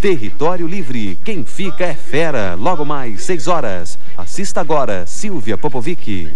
Território Livre, quem fica é fera. Logo mais, 6 horas. Assista agora, Silvia Popovic.